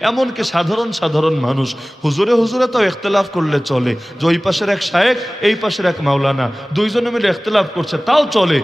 এমনকি সাধারণ সাধারণ মানুষ, হুজুরে হুজুরে তো ইখতলাফ করলে চলে। যে ওই পাশের এক শায়েক এই পাশের এক মাওলানা, দুইজনে মিলে ইখতলাফ করছে, তাও চলে।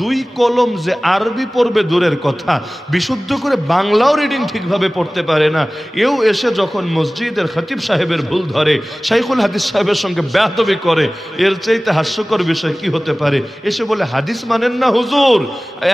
দুই কলম যে আরবি পড়বে দূরের কথা, বিশুদ্ধ করে বাংলাও রিডিং ঠিকভাবে পড়তে পারে না। এও এসে যখন মসজিদের খতিব সাহেবের ভুল ধরে, শাইখুল হাদিস সাহেবের সঙ্গে ব্যাহতবি করে, এর চাইতে হাস্যকর বিষয় কি হতে পারে? এসে বলে, হাদিস মানেন না হুজুর।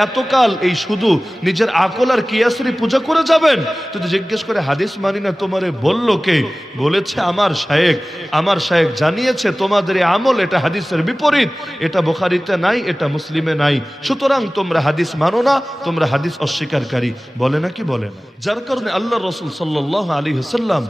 এতকাল এই শুধু নিজের আকল আর কিয়াসরি পূজা করে যাবেন? যদি জিজ্ঞেস করে হাদিস মানি না, তোমারে বলল কে? বলেছে আমার শায়েক আমার শায়েক জানিয়েছে, তোমাদের আমল এটা হাদিসের বিপরীত। এটা বোখারিতে নাই, এটা মুসলিমে নাই। সুতরাং তোমরা হাদিস মানো না, তোমরা হাদিস অস্বীকারী। বলে না কি বলে না? যার কারণে আল্লাহ রসুল সাল্লাহ আলী হাসাল্লাম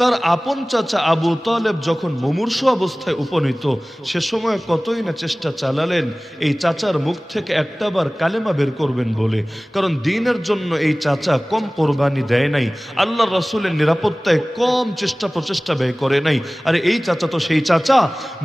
তার আপন চাচা আবু তালেব যখন মুমূর্ষ অবস্থায় উপনীত, সে সময় কতই না চেষ্টা চালালেন, এই চাচার মুখ থেকে একটাবার কালেমা বের করবেন বলে। কারণ দিনের জন্য এই চাচা কম কোরবানি দেয় নাই। আল্লাহ রসুলের নিরাপত্তায় কম চেষ্টা প্রচেষ্টা ব্যয় করে নাই। আর এই চাচা তো সেই চাচা,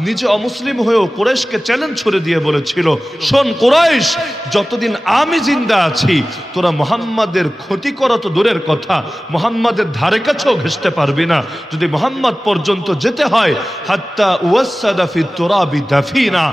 নিজে অমুসলিম হয়েও কোরাইশকে চ্যালেঞ্জ ছড়ে দিয়ে বলেছিল, শোন কোরাইশ, যতদিন আমি জিন্দা আছি, তোরা মোহাম্মদের ক্ষতি করা তো দূরের কথা, মোহাম্মদের ধারে কাছেও ঘেসতে পারবি না। যদি মোহাম্মদ পর্যন্ত যেতে হয়, হাত্তা ওয়াসাদাফি তোরাবি দাফিনা,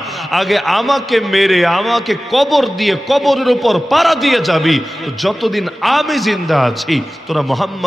আগে আমাকে মেরে, আমাকে কবর দিয়ে কবরের উপর পাড়া দিয়ে যাবি। যতদিন আমি জিন্দা আছি, তোরা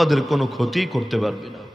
মোহাম্মদের কোনো ক্ষতি করতে পারবে না।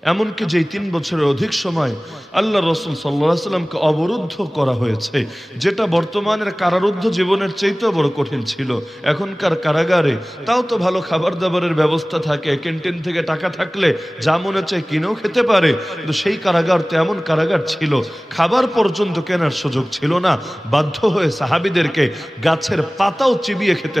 এমনকি যে তিন বছরের অধিক সময় আল্লাহ রসুল সাল্লাহ সাল্লামকে অবরুদ্ধ করা হয়েছে, যেটা বর্তমানের কারারুদ্ধ জীবনের চাইতেও বড় কঠিন ছিল। এখনকার কারাগারে তাও তো ভালো খাবার দাবারের ব্যবস্থা থাকে, ক্যান্টিন থেকে টাকা থাকলে যা মনে চায় কিনেও খেতে পারে, কিন্তু সেই কারাগার তো এমন কারাগার ছিল, খাবার পর্যন্ত কেনার সুযোগ ছিল না। বাধ্য হয়ে সাহাবিদেরকে গাছের পাতাও চিবিয়ে খেতে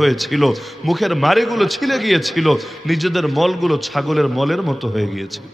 হয়েছিল, মুখের মারেগুলো ছিলে গিয়েছিল, নিজেদের মলগুলো ছাগলের মলের মতো হয়ে গিয়েছিল।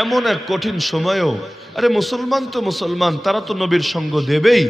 এমন এক কঠিন সময়ও, আরে মুসলমান তো মুসলমান, তারা তো নবীর সঙ্গ দেবেই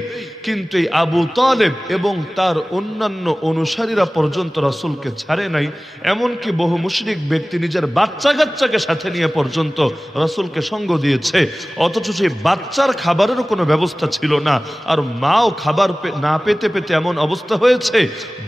কিন্তু এই আবু তালেব এবং তার অন্যান্য অনুসারীরা পর্যন্ত রাসুলকে ছাড়ে নাই, এমনকি বহু মুশরিক ব্যক্তি নিজের বাচ্চা কাচ্চাকে সাথে নিয়ে পর্যন্ত রাসুলকে সঙ্গ দিয়েছে অথচ সেই বাচ্চার খাবারেরও কোনো ব্যবস্থা ছিল না, আর মাও খাবার না পেতে পেতে এমন অবস্থা হয়েছে,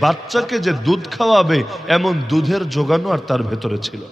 বাচ্চাকে যে দুধ খাওয়াবে, এমন দুধের যোগানো আর তার ভেতরে ছিল।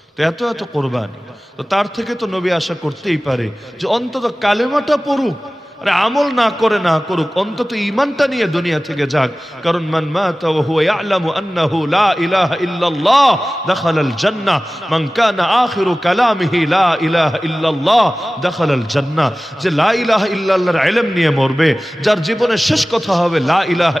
এত এত কোরবানি। তো তার থেকে তো নবী আশা করতেই পারে যে অন্তত কালেমাটা পড়ুক। আরে আমল না করে না করুক, অন্তত ইমানটা নিয়ে দুনিয়া থেকে যাক। কারণ মান মাতা ওয়া হুয়া ইয়ালামু আন্নাহু লা ইলাহা ইল্লাল্লাহ দাখালাল জান্নাহ। মান কানা আখিরু কালামিহি লা ইলাহা ইল্লাল্লাহ দাখালাল জান্নাহ। যে লা ইলাহা ইল্লাল্লাহর ইলম নিয়ে মরবে, যার জীবনের শেষ কথা হবে লা ইলাহা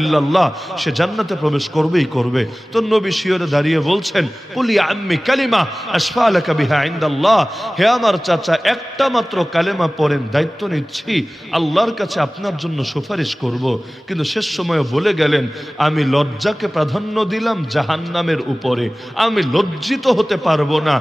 ইল্লাল্লাহ, সে জান্নাতে প্রবেশ করবেই করবে। তো নবী শিয়রে দাঁড়িয়ে বলছেন, কুলি আম্মি কালিমা আশফালাকা বিহা ইনদাল্লাহ। হে আমার চাচা, একটা মাত্র কালেমা পড়েন, দায়িত্ব নিচ্ছি আল্লাহর কাছে আপনার জন্য সুপারিশ করব। কিন্তু শেষ সময় বলে গেলেন, আমি লজ্জাকে প্রাধান্য দিলাম জাহান নামের উপরে। আমি লজ্জিত হতে পারব না।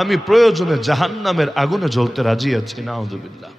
আমি প্রয়োজনে জাহান নামের আগুনে জ্বলতে রাজি আছি না নাউযুবিল্লাহ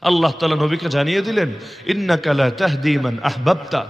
আল্লাহ তালা নবীকে জানিয়ে দিলেন ইন্না কালা তাহদিমান আহবাবতা।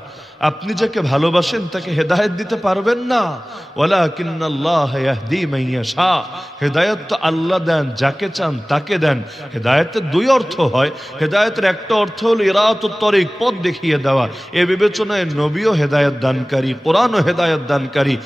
আপনি যাকে ভালোবাসেন তাকে হেদায়েত দিতে পারবেন না। হেদায়েত তো আল্লাহ দেন, যাকে চান তাকে দেন। দুই অর্থ হয়। একটা অর্থ হলো তরিক, পথ দেখিয়ে দেওয়া। এ বিবেচনায় নবীও হেদায়েত দানকারী, কোরআনও হেদায়েত দানকারী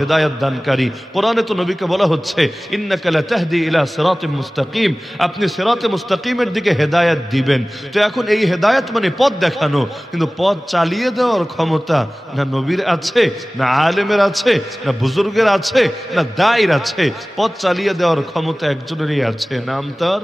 হেদায়েত দানকারী। কোরআনে তো নবীকে বলা হচ্ছে, ইন্নাকা লা তাহদি ইলা সিরাতিম মুস্তাকিম। আপনি সিরাতে মুস্তাকিমের দিকে হেদায়েত দিবেন। তো এখন এই হেদায়েত মানে পথ দেখানো। কিন্তু পথ চালিয়ে দেওয়ার ক্ষমতা না নবীর আছে, না আলেমের আছে, না বুজুর্গের আছে, না দায়ের আছে। পথ চালিয়ে দেওয়ার ক্ষমতা একজনেরই আছে। নাম তার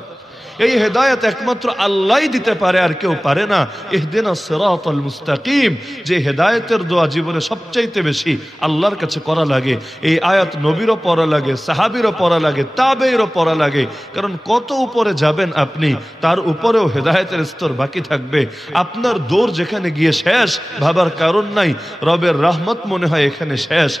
এই হেদায়েত একমাত্র আল্লাহই দিতে পারে, আর কেউ পারে না। ইহদিনা সিরাতাল মুস্তাকিম, যে হেদায়েতের দোয়া জীবনে সবচাইতে বেশি আল্লাহর কাছে করা লাগে। এই আয়াত নবীরও পড়া লাগে, সাহাবীরও পড়া লাগে, তাবেইরও পড়া লাগে। কারণ কত উপরে যাবেন আপনি, তার উপরেও হেদায়তের স্তর বাকি থাকবে। আপনার দৌড় যেখানে গিয়ে শেষ, ভাবার কারণ নাই। রবের রহমত মনে হয় এখানে শেষ।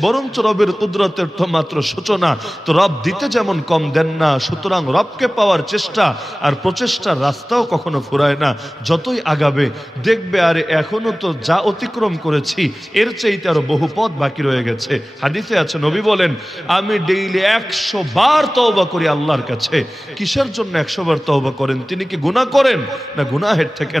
বরঞ্চ রবের কুদরতের তো মাত্র সূচনা। তো রব দিতে যেমন কম দেন না, সুতরাং রবকে পাওয়ার চেষ্টা আর প্রচেষ্টার রাস্তাও কখনো ফুরায় না। যতই আগাবে, দেখবে আরে এখনও তো যা অতিক্রম করেছি, এর চাইতে আরও বহু পথ বাকি রয়ে গেছে। হাদিসে আছে, নবী বলেন, আমি ডেইলি একশো বার তওবা করি আল্লাহর কাছে। কিসের জন্য একশো বার তওবা করেন? তিনি কি গুনাহ করেন? না, গুনাহের থেকে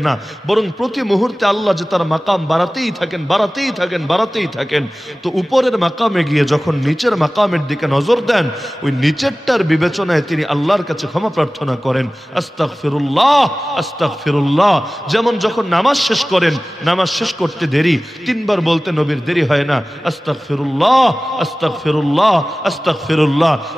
না। বরং প্রতি মুহূর্তে আল্লাহ যে তার মাকাম বাড়াতেই থাকেন বাড়াতেই থাকেন বাড়াতেই থাকেন। তো উপরের মাকামে গিয়ে যখন নিচের মাকামের দিকে নজর দেন, ওই নিচেরটার বিবেচনায় তিনি আল্লাহর কাছে ক্ষমা প্রার্থনা করেন। আস্তাক ফিরুল্লাহ যেমন যখন নামাজ শেষ করেন, নামাজ শেষ করতে দেরি, তিনবার বলতে নবীর দেরি হয় না আস্তাক ফিরুল্লাহ আস্তাক ফিরুল্লাহ আস্তাক ফিরুল্লাহ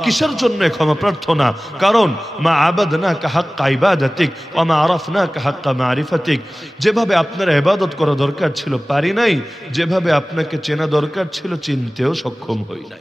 কিসের জন্য ক্ষমা প্রার্থনা? কারণ, মা আবাদ না কাহাক ইবাদাতিক ও মা আরাফ না কাহাক মারিফাতিক। যেভাবে আপনার ইবাদত করা দরকার ছিল, পারি নাই। যেভাবে আপনাকে চেনা দরকার ছিল, চিনতেও সক্ষম হই নাই।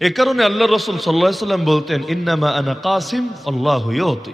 এ কারণে আল্লাহ রসুল সাল্লাহ সাল্লাম বলতেন ইন্নামা আনা কাসিম আল্লাহ ইয়তি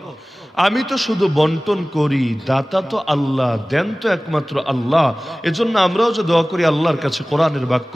আমি তো শুধু বন্টন করি, দাতা তো আল্লাহ দেন তো একমাত্র আল্লাহ। এজন্য আমরাও যে দোয়া করি আল্লাহর কাছে কোরআনের বাক্য,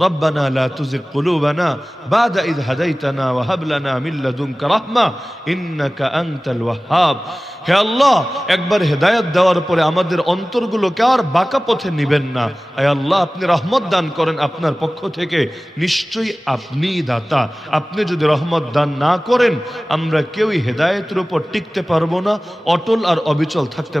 রব্বানা লা তুজিগ কুলুবানা বাদা ইদ হাদাইতানা ওয়া হাব লানা মিন লাদুনকা রাহমা ইন্নাকা আনতাল ওয়াহ্হাব হে আল্লাহ, একবার হেদায়েত দেওয়ার পরে আমাদের অন্তরগুলোকে আর বাঁকা পথে নিবেন না। আয় আল্লাহ, আপনি রহমত দান করেন আপনার পক্ষ থেকে। নিশ্চয়ই আপনি দাতা। আপনি যদি রহমত দান না করেন, আমরা কেউই হেদায়েতের উপর টিকতে পারব না, অটল আর অবিচল থাকতে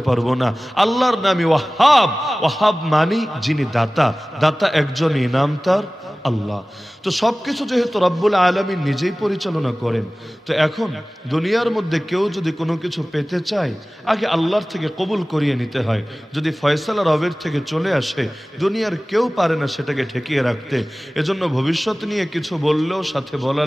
পারব না। আল্লাহর নামই ওয়াহাব। ওয়াহাব মানি যিনি দাতা। দাতা একজনই, নাম তার আল্লাহ। তো সবকিছু যেহেতু রব্বুল আলমী নিজেই পরিচালনা করেন, তো এখন দুনিয়ার মধ্যে কেউ যদি কোনো কিছু পেতে চায়, আগে আল্লাহর থেকে কবুল করিয়ে নিতে হয়। যদি ফয়সালা রবের থেকে চলে আসে, দুনিয়ার কেউ পারে না সেটাকে ঠেকিয়ে রাখতে। এজন্য ভবিষ্যৎ নিয়ে কিছু বললেও সাথে বলা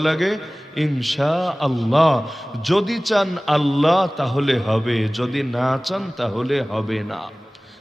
লাগে ইনশা আল্লাহ যদি চান আল্লাহ তাহলে হবে, যদি না চান তাহলে হবে না।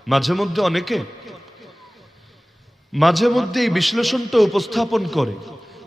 মাঝে মধ্যে অনেকে, মাঝে মধ্যে এই বিশ্লেষণটা উপস্থাপন করে।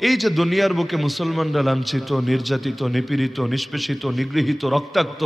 এই যে দুনিয়ার বুকে মুসলমানরা লাঞ্ছিত, নির্যাতিত, নিপীড়িত, নিষ্পেষিত, নিগৃহীত, রক্তাক্ত,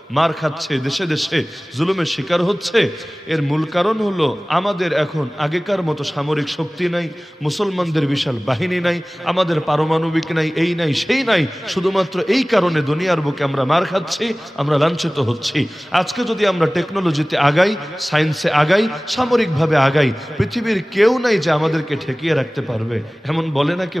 মার খাচ্ছে, দেশে দেশে জুলুমের শিকার হচ্ছে, এর মূল কারণ হলো আমাদের এখন আগেকার মতো সামরিক শক্তি নাই, মুসলমানদের বিশাল বাহিনী নাই, আমাদের পারমাণবিক নাই, এই নাই, সেই নাই, শুধুমাত্র এই কারণে দুনিয়ার বুকে আমরা মার খাচ্ছি, আমরা লাঞ্ছিত হচ্ছি। আজকে যদি আমরা টেকনোলজিতে আগাই, সায়েন্সে আগাই, সামরিকভাবে আগাই, পৃথিবীর কেউ নাই যে আমাদেরকে ঠেকিয়ে রাখতে পারবে, এমন বলে না কে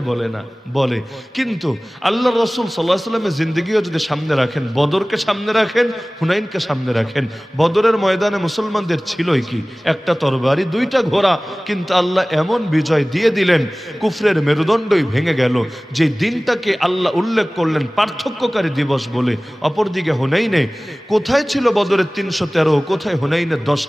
বলে না, বলে। কিন্তু আল্লাহ রসুল সাল্লাহ সাল্লামের জিন্দগিও যদি সামনে রাখেন, বদরকে সামনে রাখেন, হুনাইনকে সামনে রাখেন, বদরের ময়দানে মুসলমানদের ছিলই কি? একটা তরবারি, দুইটা ঘোড়া, কিন্তু আল্লাহ এমন বিজয় দিয়ে দিলেন, কুফরের মেরুদণ্ডই ভেঙে গেল। যে দিনটাকে আল্লাহ উল্লেখ করলেন পার্থক্যকারী দিবস বলে, অপরদিকে হুনাইনে, কোথায় ছিল বদরের তিনশো তেরো? কোথায় হুনাইনের দশ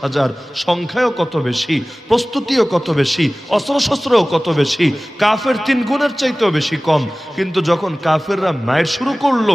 হাজার? সংখ্যাও কত বেশি? প্রস্তুতিও কত বেশি? অস্ত্রশস্ত্রও কত বেশি? কাফের তিন গুণের চাইতেও বেশি কম। কিন্তু যখন কাফেররা মায়ের শুরু করল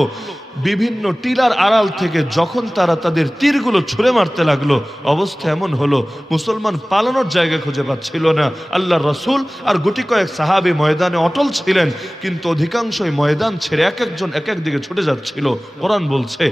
বিভিন্ন টিলার আড়াল থেকে যখন তারা তাদের তীরগুলো ছুঁড়ে মারতে লাগল, অবস্থা এমন হলো, মুসলমান পালানোর জায়গা খুঁজে পাচ্ছিল না। আল্লাহ রসুল আর গুটি কয়েক সাহাবি ময়দানে অটল ছিলেন, কিন্তু অধিকাংশই ময়দান ছেড়ে এক একজন এক এক দিকে ছুটে যাচ্ছিল। কোরআন বলছে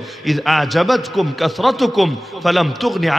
আজাবাতকুম কাসরাতুকুম ফালাম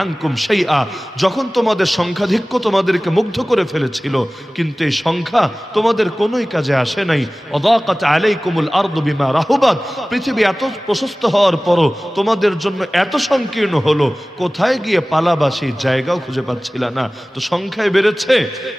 আনকুম শাইআ। যখন তোমাদের সংখ্যাধিক্য তোমাদেরকে মুগ্ধ করে ফেলেছিল, কিন্তু এই সংখ্যা তোমাদের কোনোই কাজে আসে নাই। অদাকাত আলাইকুমুল আরদু বিমা রাহুবাত। পৃথিবী এত প্রশস্ত হওয়ার পরও তোমাদের জন্য এত সংকীর্ণ হলো, কোথায় গিয়ে পালাবাসী জায়গাও খুঁজে পাচ্ছিল না। তো সংখ্যায় বেড়েছে,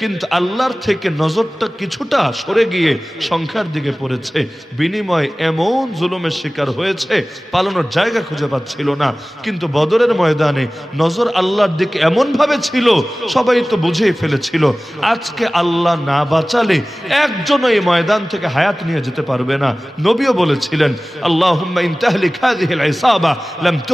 কিন্তু আল্লাহর থেকে নজরটা কিছুটা সরে গিয়ে সংখ্যার দিকে পড়েছে। বিনিময় এমন জুলুমের শিকার হয়েছে, পালানোর জায়গা খুঁজে পাচ্ছিল না। কিন্তু বদরের ময়দানে নজর আল্লাহর দিকে এমন ভাবে ছিল, সবাই তো বুঝেই ফেলেছিল, আজকে আল্লাহ না বাঁচালে একজন এই ময়দান থেকে হায়াত নিয়ে যেতে পারবে না। নবীও বলেছিলেন আল্লাহ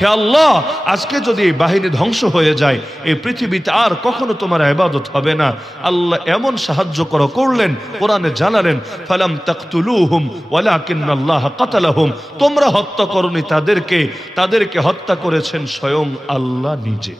হে আল্লাহ, আজকে যদি এই বাহিনী ধ্বংস হয়ে যায়, এই পৃথিবীতে আর কখনো তোমার ইবাদত হবে না। আল্লাহ এমন সাহায্য করো, করলেন, কোরআনে জানালেন, ফালাম তাকতুলুহুম ওয়ালাকিন্নাল্লাহ কাতালাহুম। তোমরা হত্যা করনি তাদেরকে তাদেরকে হত্যা করেছেন স্বয়ং আল্লাহ নিজে।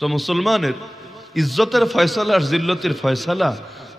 তো মুসলমানের ইজ্জতের ফয়সালা আর জিল্লতের ফয়সালা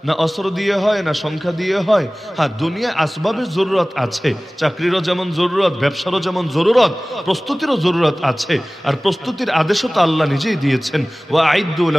না অস্ত্র দিয়ে হয়, না সংখ্যা দিয়ে হয়। হ্যাঁ দুনিয়া আসবাবের জরুরত আছে। চাকরিরও যেমন জরুরত, ব্যবসারও যেমন জরুরত, প্রস্তুতিরও জরুরত আছে। আর প্রস্তুতির আদেশও তো আল্লাহ নিজেই দিয়েছেন। ওয়া আইদুল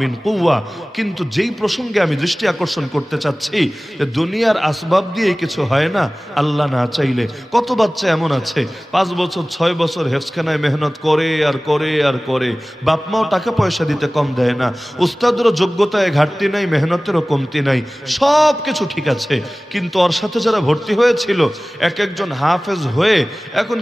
মিন কুওয়া। কিন্তু যেই প্রসঙ্গে আমি দৃষ্টি আকর্ষণ করতে চাচ্ছি যে দুনিয়ার আসবাব দিয়ে কিছু হয় না, আল্লাহ না চাইলে। কত বাচ্চা এমন আছে, পাঁচ বছর, ছয় বছর হেফসখানায় মেহনত করে আর করে আর করে। বাপ মাও টাকা পয়সা দিতে কম দেয় না। উস্তাদেরও যোগ্যতায় ঘাটতি নাই মেহনতেরও কমতি নাই, সব কিছু ঠিক আছে। কিন্তু ওর সাথে যারা ভর্তি হয়েছিল, এক একজন হাফেজ হয়ে এখন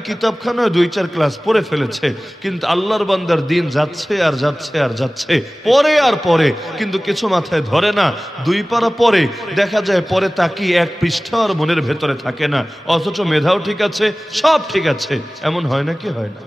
কিতাবখানায় দুই চার ক্লাস পড়ে ফেলেছে। কিন্তু আল্লাহর বান্দার দিন যাচ্ছে আর যাচ্ছে আর যাচ্ছে, পরে আর পরে, কিন্তু কিছু মাথায় ধরে না, দুই পারা পরে দেখা যায় পরে তাকি এক পৃষ্ঠা আর মনের ভেতরে থাকে না, অথচ মেধাও ঠিক আছে, সব ঠিক আছে। এমন হয় না কি হয় না?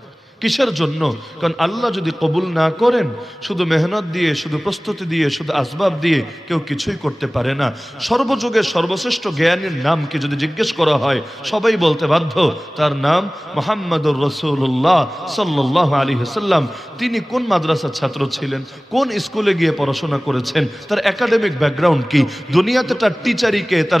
কিসের জন্য? কারণ আল্লাহ যদি কবুল না করেন, শুধু মেহনত দিয়ে, শুধু প্রস্তুতি দিয়ে, শুধু আসবাব দিয়ে কেউ কিছুই করতে পারে না। সর্বযুগের সর্বশ্রেষ্ঠ জ্ঞানীর নাম কি যদি জিজ্ঞেস করা হয়, সবাই বলতে বাধ্য, তার নাম মোহাম্মদুর রসুল্লাহ সাল্লাহ আলী হাসাল্লাম তিনি কোন মাদ্রাসার ছাত্র ছিলেন? কোন স্কুলে গিয়ে পড়াশোনা করেছেন? তার একাডেমিক ব্যাকগ্রাউন্ড কি? দুনিয়াতে তার টিচারই কে? তার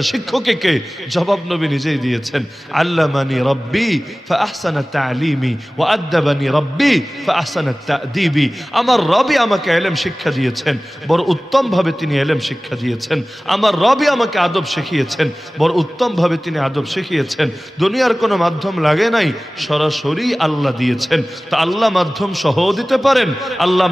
শিক্ষকে কে? জবাব নবী নিজেই দিয়েছেন। আল্লামানি রব্বি ফাহসানা তালিমি ও আদাবানি রব্বি ফাহসানা তাদিবি। আমার রবি আমাকে এলেম শিক্ষা দিয়েছেন। বড় উত্তম ভাবে তিনি এলেম শিক্ষা দিয়েছেন। আমার রবি আমাকে আদব শিখিয়েছেন। বড় উত্তম ভাবে তিনি আদব শিখিয়েছেন। দুনিয়ার কোনো মাধ্যম লাগে নাই, সরাসরি আল্লাহ দিয়েছেন। তা আল্লাহ মাধ্যম সহ দিতে পারেন, আল্লাহ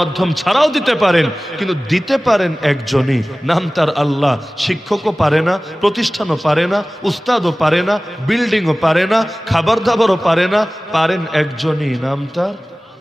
মাধ্যম ছাড়াও দিতে পারেন, কিন্তু দিতে পারেন একজনই। নাম তার আল্লাহ, শিক্ষকও পারে না, প্রতিষ্ঠানও পারে না, উস্তাদও পারে না, বিল্ডিংও পারে না, খাবার দাবারও পারে না, পারেন একজনই। নাম তার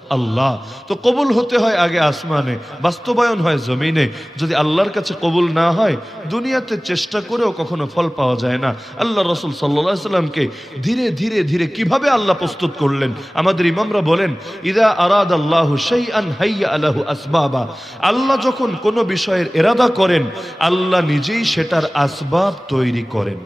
আল্লাহ। তো কবুল হতে হয় আগে আসমানে, বাস্তবায়ন হয় জমিনে। যদি আল্লাহর কাছে কবুল না হয়, দুনিয়াতে চেষ্টা করেও কখনো ফল পাওয়া যায় না। আল্লাহ রসুল সাল্লা সাল্লামকে ধীরে ধীরে ধীরে কীভাবে আল্লাহ প্রস্তুত করলেন? আমাদের ইমামরা বলেন, ইদা আরাদ আল্লাহ সেই আন হাইয়া আল্লাহু আসবাবা। আল্লাহ যখন কোনো বিষয়ের এরাদা করেন, আল্লাহ নিজেই সেটার আসবাব তৈরি করেন।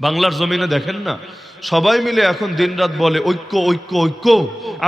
বাংলার জমিনে দেখেন না সবাই মিলে এখন দিনরাত বলে, ঐক্য ঐক্য ঐক্য।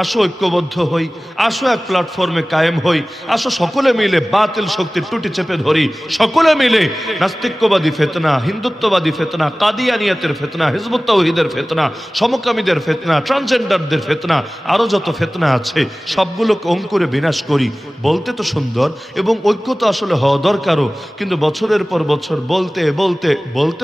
আসো, ঐক্যবদ্ধ হই। আসো এক প্ল্যাটফর্মে কায়েম হই। আসো সকলে মিলে বাতিল শক্তির টুটি চেপে ধরি। সকলে মিলে নাস্তিক্যবাদী ফেতনা, হিন্দুত্ববাদী ফেতনা, কাদিয়ানিয়াতের ফেতনা, হিজবুত তৌহিদের ফেতনা, সমকামীদের ফেতনা ট্রান্সজেন্ডারদের ফেতনা আরও যত ফেতনা আছে, সবগুলোকে অঙ্কুরে বিনাশ করি। বলতে তো সুন্দর এবং ঐক্য তো আসলে হওয়া দরকারও, কিন্তু বছরের পর বছর বলতে বলতে বলতে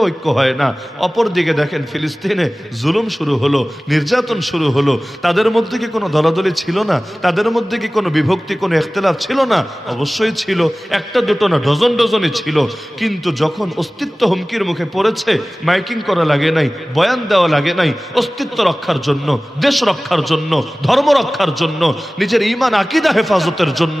ঐক্য হয় না। অপরদিকে দেখেন ফিলিস্তিনে জুলুম শুরু হলো, নির্যাতন শুরু হলো, তাদের মধ্যে কি কোনো দলাদলি ছিল না? তাদের মধ্যে কি কোনো বিভক্তি, কোনো এখতলাফ ছিল না? অবশ্যই ছিল, একটা দুটো না, ডজন ডজনই ছিল। কিন্তু যখন অস্তিত্ব হুমকির মুখে পড়েছে, মাইকিং করা লাগে নাই, বয়ান দেওয়া লাগে নাই, অস্তিত্ব রক্ষার জন্য, দেশ রক্ষার জন্য, ধর্ম রক্ষার জন্য, নিজের ইমান আকিদা হেফাজতের জন্য,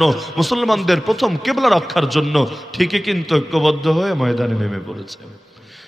মুসলমানদের প্রথম কেবলা রক্ষার জন্য, ঠিকই কিন্তু ঐক্যবদ্ধ হয়ে ময়দানে নেমে পড়েছে।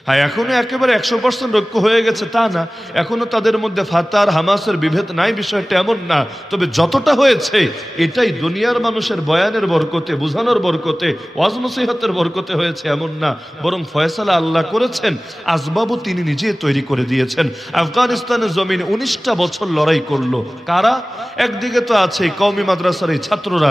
হ্যাঁ এখনও একেবারে একশো পার্সেন্ট ঐক্য হয়ে গেছে তা না। এখনও তাদের মধ্যে ফাতার হামাসের বিভেদ নাই, বিষয়টা এমন না। তবে যতটা হয়েছে, এটাই দুনিয়ার মানুষের বয়ানের বরকতে, বোঝানোর বরকতে ওয়াজ নসিহতের বরকতে হয়েছে এমন না। বরং ফয়সালা আল্লাহ করেছেন, আসবাবও তিনি নিজে তৈরি করে দিয়েছেন। আফগানিস্তানের জমিনে উনিশটা বছর লড়াই করল। কারা? একদিকে তো আছে কওমি মাদ্রাসার এই ছাত্ররা,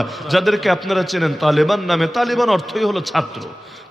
যাদেরকে আপনারা চেনেন তালেবান নামে। তালেবান অর্থই হলো ছাত্র।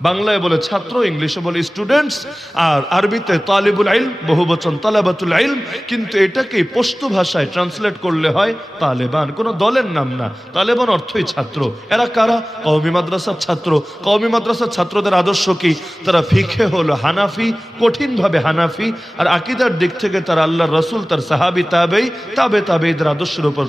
বাংলায় বলে ছাত্র, ইংলিশে বলে স্টুডেন্টস আর আরবিতে তালিবুল আইল বহু বচন তালাবাতুল আইল কিন্তু এটাকে পশতু ভাষায় ট্রান্সলেট করলে হয় তালেবান। কোনো দলের নাম না। তালেবান অর্থই ছাত্র। এরা কারা? কওমি মাদ্রাসার ছাত্র। কওমি মাদ্রাসার ছাত্রদের আদর্শ কি? তারা ফিখে হলো হানাফি, কঠিনভাবে হানাফি, আর আকিদার দিক থেকে তারা আল্লাহর রসুল, তার সাহাবি, তাবেই, তাবে তাবে এদের আদর্শের উপর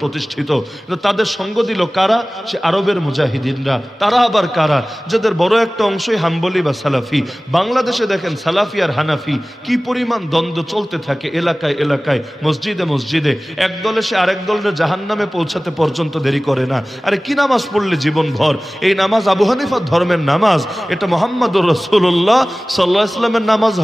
প্রতিষ্ঠিত। তাদের সঙ্গ দিল কারা? সে আরবের মুজাহিদিনরা। তারা আবার কারা? যাদের বড় একটা অংশই হাম্বলি বা সালাফি। বাংলাদেশে দেখেন সালাফি আর হানাফি, কি পরিমাণ দ্বন্দ্ব চলতে থাকে এলাকায় এলাকায়, মসজিদে মসজিদে। এক দলে সে আরেক দলের জাহান নামে পৌঁছাতে পর্যন্ত দেরি করে না। আরে কি নামাজ পড়লে জীবন ভর? এই নামাজ আবু হানিফার ধর্মের নামাজ। এটা মোহাম্মদুর রসুল্লাহ সাল্লাহ ইসলামের নামাজ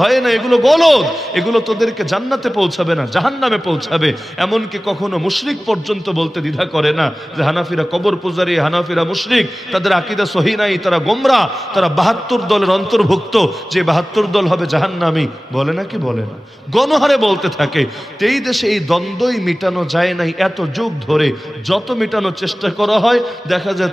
হয় না, এগুলো গলদ এগুলো তোদেরকে জান্নাতে পৌঁছাবে না জাহান নামে পৌঁছাবে। এমনকি কখনো মুশরিক পর্যন্ত বলতে দ্বিধা করে না যে হানাফিরা কবর পূজারী, হানাফিরা মুশরিক। তাদের আকিদা সহি নাই, তারা গোমরা। তারা বাহাত্তর দলের অন্তর্ভুক্ত। যে বাহাত্তর দল হবে জাহান্নামি? বলে না কি বলে না? গণহারে বলতে থাকে, এই দেশে এই দ্বন্দ্বই মিটানো যায় নাই এত যুগ ধরে। যত মিটানোর চেষ্টা করা হয়, দেখা যায়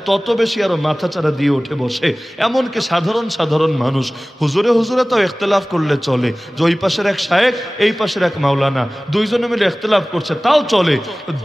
তত বেশি আরও মাথাচাড়া দিয়ে উঠে বসে। এমনকি সাধারণ সাধারণ মানুষ, হুজুরে হুজুরে তো ইখতলাফ করলে চলে। যে ওই পাশের এক শায়েক এই পাশের এক মাওলানা, দুইজনে মিলে ইখতলাফ করছে, তাও চলে।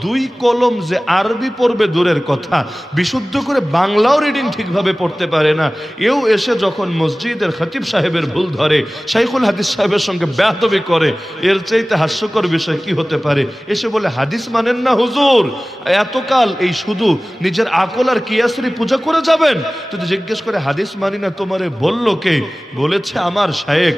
দুই কলম যে আরবি পড়বে দূরের কথা, বিশুদ্ধ করে বাংলাও রিডিং ঠিকভাবে পড়তে পারে না। এও এসে যখন মসজিদের খতিব সাহেবের ভুল ধরে শাইখুল হাদিস সাহেবের সঙ্গে ব্যাহতবি করে, এর চাইতে হাস্যকর বিষয় কি হতে পারে? এসে বলে, হাদিস মানেন না হুজুর। এতকাল এই শুধু নিজের আকল আর কিয়াসরি পূজা করে যাবেন। যদি জিজ্ঞেস করে, হাদিস মানি না তোমারে? বলল কে? বলেছে, আমার শায়েক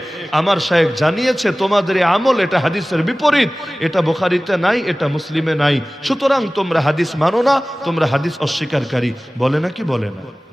আমার শায়েক জানিয়েছে, তোমাদের আমল এটা হাদিসের বিপরীত। এটা বোখারিতে নাই, এটা মুসলিমে নাই। সুতরাং তোমরা হাদিস মানো না, তোমরা হাদিস অস্বীকারী। বলে না কি বলে না?